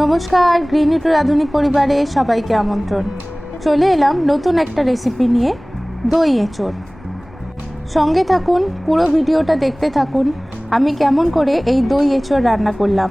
নমস্কার গ্রিন ইউটোর আধুনিক পরিবারে সবাইকে আমন্ত্রণ। চলে এলাম নতুন একটা রেসিপি নিয়ে, দই এঁচড়। সঙ্গে থাকুন, পুরো ভিডিওটা দেখতে থাকুন, আমি কেমন করে এই দই এঁচড় রান্না করলাম।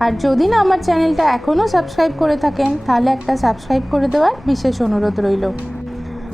আর যদি না আমার চ্যানেলটা এখনও সাবস্ক্রাইব করে থাকেন, তাহলে একটা সাবস্ক্রাইব করে দেওয়ার বিশেষ অনুরোধ রইল।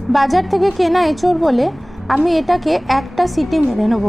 বাজার থেকে কেনা এঁচড় বলে আমি এটাকে একটা সিটি মেরে নেব।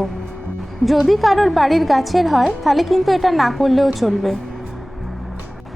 যদি কারোর বাড়ির গাছের হয়, তাহলে কিন্তু এটা না করলেও চলবে।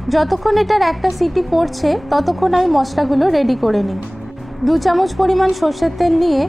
যতক্ষণ এটার একটা সিটি পড়ছে, ততক্ষণ আমি মশলাগুলো রেডি করে নিই। দু চামচ পরিমাণ সর্ষের তেল নিয়ে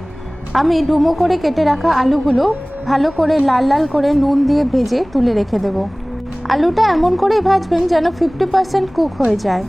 আমি ডুমো করে কেটে রাখা আলুগুলো ভালো করে লাল লাল করে নুন দিয়ে ভেজে তুলে রেখে দেব। আলুটা এমন করেই ভাজবেন যেন ফিফটি পার্সেন্ট কুক হয়ে যায়।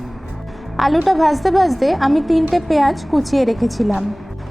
আলুটা ভাজতে ভাজতে আমি তিনটে পেঁয়াজ কুচিয়ে রেখেছিলাম।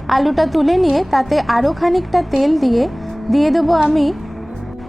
আলুটা তুলে নিয়ে তাতে আরও খানিকটা তেল দিয়ে দিয়ে দেবো আমি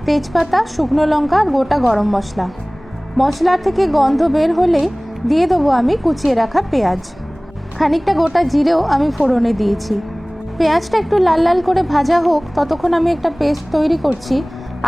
তেজপাতা, শুকনো লঙ্কা আর গোটা গরম মশলা। মশলার থেকে গন্ধ বের হলেই দিয়ে দেবো আমি কুচিয়ে রাখা পেঁয়াজ। খানিকটা গোটা জিরেও আমি ফোড়নে দিয়েছি। পেঁয়াজটা একটু লাল লাল করে ভাজা হোক, ততক্ষণ আমি একটা পেস্ট তৈরি করছি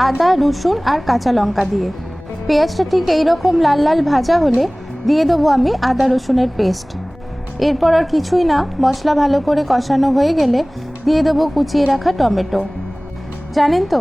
আদা, রসুন আর কাঁচা লঙ্কা দিয়ে। পেঁয়াজটা ঠিক এই রকম লাল লাল ভাজা হলে দিয়ে দেবো আমি আদা, রসুনের পেস্ট। এরপর আর কিছুই না, মশলা ভালো করে কষানো হয়ে গেলে দিয়ে দেবো কুচিয়ে রাখা টমেটো। জানেন তো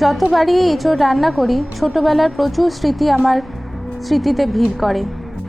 যতবারই এঁচড় রান্না করি, ছোটোবেলার প্রচুর স্মৃতি আমার স্মৃতিতে ভিড় করে।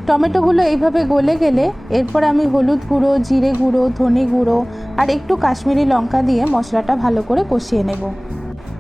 টমেটোগুলো এইভাবে গলে গেলে এরপর আমি হলুদ গুঁড়ো, জিরে গুঁড়ো, ধনে গুঁড়ো আর একটু কাশ্মীরি লঙ্কা দিয়ে মশলাটা ভালো করে কষিয়ে নেব।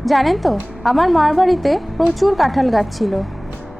জানেন তো, আমার মার বাড়িতে প্রচুর কাঁঠাল গাছ ছিল।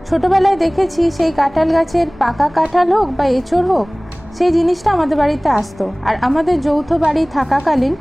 ছোটোবেলায় দেখেছি সেই কাঁঠাল গাছের পাকা কাঁঠাল হোক বা এঁচড় হোক, সেই জিনিসটা আমাদের বাড়িতে আসতো আর আমাদের যৌথ বাড়ি থাকাকালীন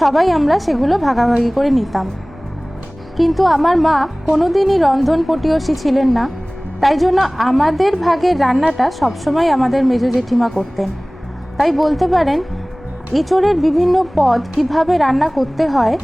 সবাই আমরা সেগুলো ভাগাভাগি করে নিতাম। কিন্তু আমার মা কোনোদিনই রন্ধন পটিয়সী ছিলেন না। তাই জন্য আমাদের ভাগের রান্নাটা সবসময় আমাদের মেজো জেঠিমা করতেন। তাই বলতে পারেন, এঁচড়ের বিভিন্ন পদ কীভাবে রান্না করতে হয়,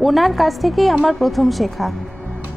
ওনার কাছ থেকেই আমার প্রথম শেখা।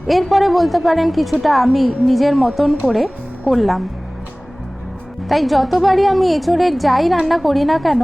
এরপরে বলতে পারেন, কিছুটা আমি নিজের মতন করে করলাম। তাই যতবারই আমি এঁচড়ের যাই রান্না করি না কেন,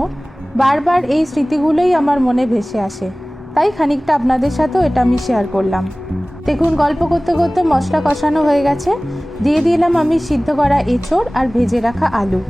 বারবার এই স্মৃতিগুলোই আমার মনে ভেসে আসে। তাই খানিকটা আপনাদের সাথেও এটা আমি শেয়ার করলাম। দেখুন, গল্প করতে করতে মশলা কষানো হয়ে গেছে। দিয়ে দিলাম আমি সিদ্ধ করা এঁচড় আর ভেজে রাখা আলু।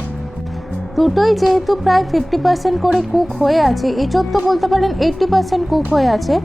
দুটোই যেহেতু প্রায় ফিফটি পার্সেন্ট করে কুক হয়ে আছে, এঁচড় তো বলতে পারেন এইট্টি পার্সেন্ট কুক হয়ে আছে,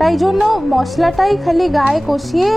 তাই জন্য মশলাটাই খালি গায়ে কষিয়ে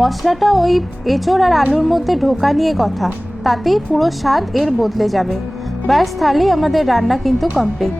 মশলাটা ওই এঁচড় আর আলুর মধ্যে ঢোকা নিয়ে কথা, তাতেই পুরো স্বাদ এর বদলে যাবে। ব্যাস, তাহলেই আমাদের রান্না কিন্তু কমপ্লিট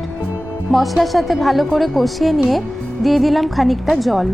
মশলার সাথে ভালো করে কষিয়ে নিয়ে দিয়ে দিলাম খানিকটা জল।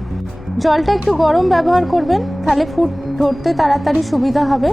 জলটা একটু গরম ব্যবহার করবেন, তাহলে ফুট ধরতে তাড়াতাড়ি সুবিধা হবে।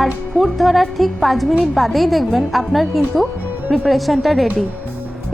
আর ফুট ধরার ঠিক পাঁচ মিনিট বাদেই দেখবেন আপনার কিন্তু প্রিপারেশনটা রেডি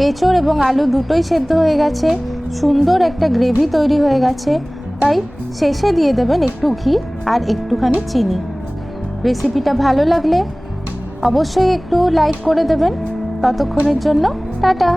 এঁচড় এবং আলু দুটোই সেদ্ধ হয়ে গেছে, সুন্দর একটা গ্রেভি তৈরি হয়ে গেছে। তাই শেষে দিয়ে দেবেন একটু ঘি আর একটুখানি চিনি। রেসিপিটা ভালো লাগলে অবশ্যই একটু লাইক করে দেবেন। ততক্ষণের জন্য টাটা!